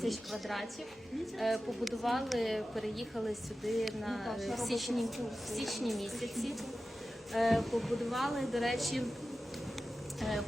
тисяч квадратів. Е, Побудували, переїхали сюди на е, в січні, в січні місяці. Е, Побудували, до речі,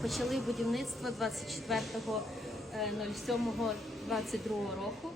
почали будівництво 24.07.22 року.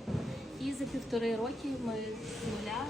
І за півтори роки ми з нуля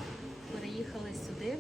переїхали сюди.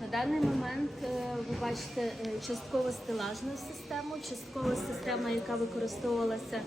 На даний момент ви бачите частково стелажну систему, частково система, яка використовувалася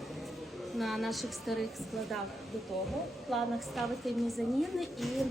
на наших старих складах до того. В планах ставити мізаніни і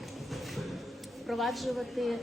впроваджувати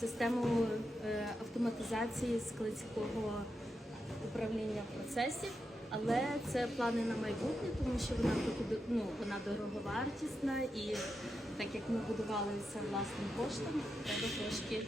систему е, автоматизації складського управління процесів. Але це плани на майбутнє, тому що вона ну, вона дороговартісна і так як ми будували це власним коштом, треба трошки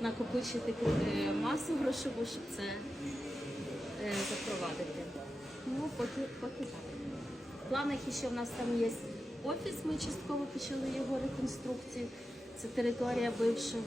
накопичити е, масу грошову, щоб це е, запровадити. Ну, поки, поки планах ще в нас там є офіс, ми частково почали його реконструкцію. Це територія бившого